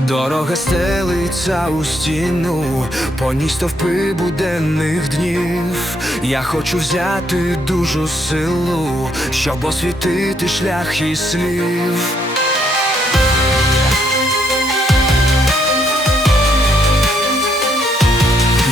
Дорога стелиться у стіну, по ній стовпи буденних днів. Я хочу взяти дуже силу, щоб освітити шлях і слів.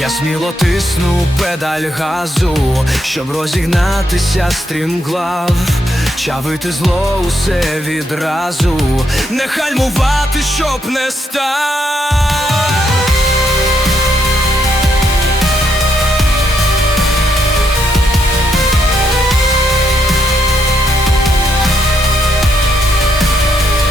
Я сміло тисну педаль газу, щоб розігнатися стрімглав, чавити зло усе відразу, не хальмувати, щоб не став.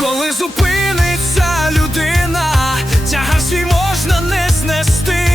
Коли зупиниться людина, тягар свій можна не знести,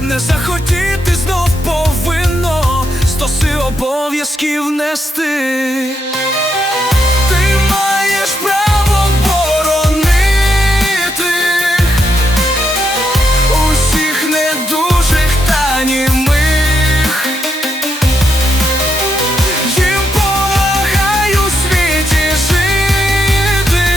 не захотіти обов'язків нести.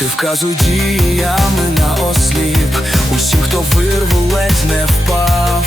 Ти вказуй діями на осліп. Усім, хто вирву ледь не впав.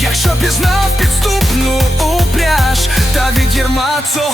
Якщо пізнав підступну упряж Та від єрма цього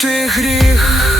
не грех.